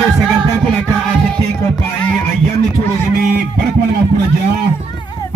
kule sagantaa kun akka aartiitti qophaa'ee ayyaanni tuurizimii bara kuma lamaaf kudha jaha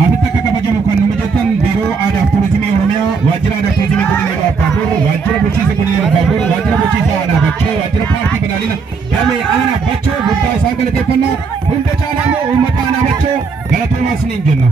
asitti akka kabajamu kan nama jettan biiroo aadaaf tuurizimii oromiyaa waajjira aadaaf tuurizimii godina abaabuur waajjira bulchiinsa godina abaabuur waajjira bulchiinsa aanaa bachoo waajjira paartii berani damee aanaa anak guddaa isaa galateeffannaa hunda caalaa moo uummata aanaa bachoo galatoomaas ni hin jenna.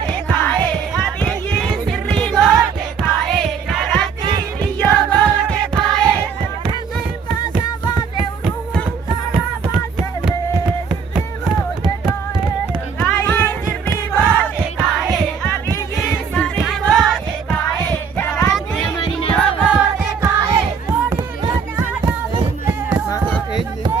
Thank you.